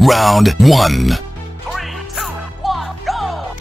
Round 1. Three, two, one, go!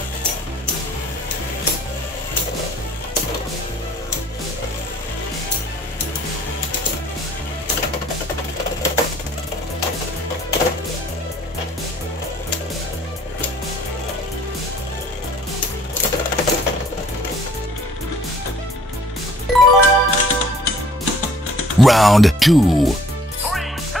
Round 2. Three, two!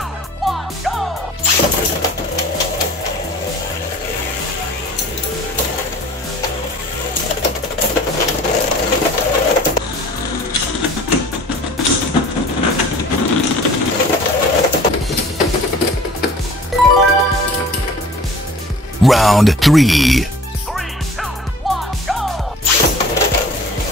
Round 3.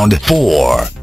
Round 4.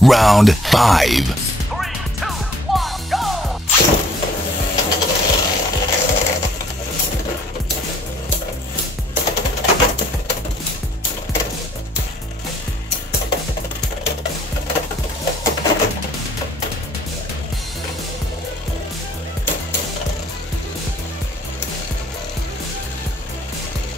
Round 5.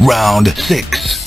Round 6.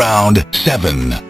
Round 7.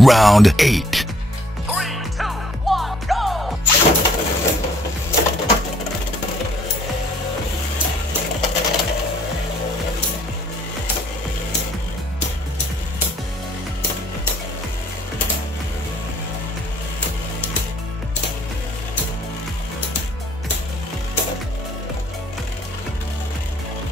Round 8.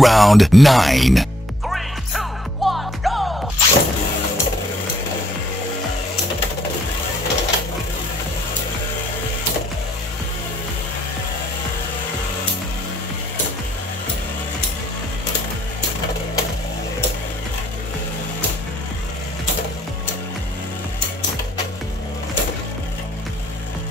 Round 9.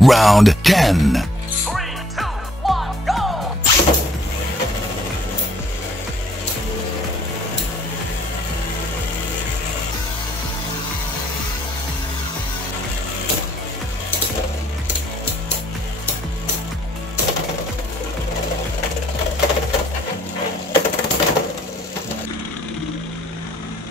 Round 10. Three, two, one, go!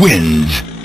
Wins.